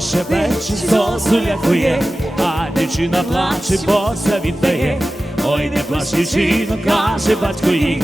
щебече, зозуля кує, а дівчина плаче, боса віддає. Ой, не плач, дівчино, каже батько їй,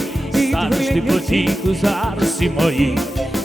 станеш ти потіку зараз і мої.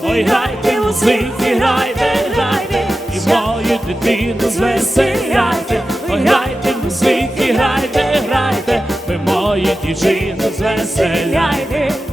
Ой, грайте, музики, грайте, грайте, і мою дитину звеселяйте. Ой, грайте, музики, грайте, грайте, ви мою дівчину звеселяйте.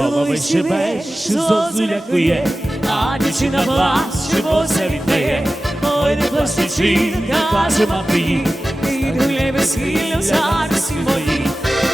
Соловей щебече, зозуля кує, а дівчина плаче, боса віддає. Ой, не плач, дівчина, каже мати їй, І гуляй весілля зараз і мої.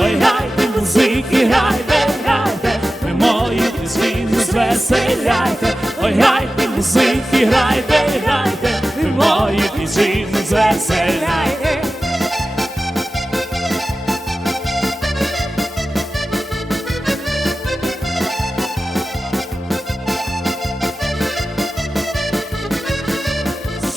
Ой, грайте, музики, грайте, грайте, ви мої дівчину звеселяйте. Ой, грайте, музики, грайте, грайте, ви мої дівчину звеселяйте.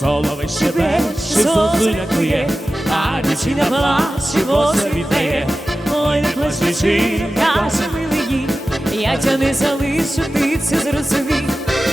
Соловей щебече, зозуля кує, а дівчина плаче, боса віддає. Ой, не плач, дівчина, каже милий, я тя не залишу, ти це зрозумій.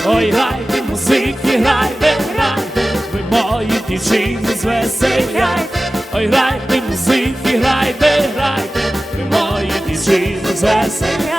Ой, грайте, музики, грайте, грайте, ви мої дівчини звеселяйте. Ой, грайте, музики, грайте, грайте, ви мої дівчини звеселяйте.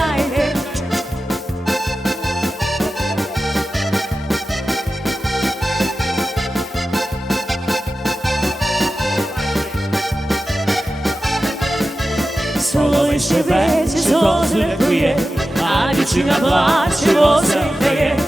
Соловей щебече, зозуля кує, а дівчина плаче, боса віддає.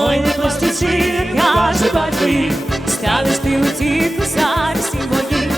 Ой, не дівчина, каже батько їй, станеш ти у тіку зараз і мої.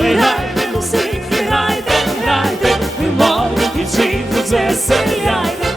Ой, грайте, музики, грайте, грайте, ви мої дівчини звеселяйте.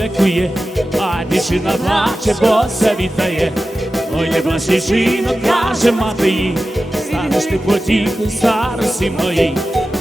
Зозуля кує, а дівчина плаче, боса віддає. Ой, не плач, дівчино, каже мати їй, станеш ти потіку старості моїй.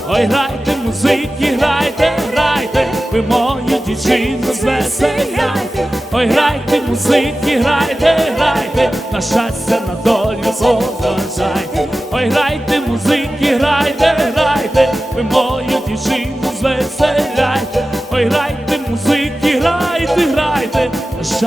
Ой, грайте, музики, грайте, грайте, ви мою дівчину звеселяйте. Ой, грайте, музики, грайте, грайте, на щастя, на долю поважайте. Ой, грайте, музики,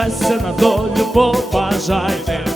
щастя, на долю побажайте.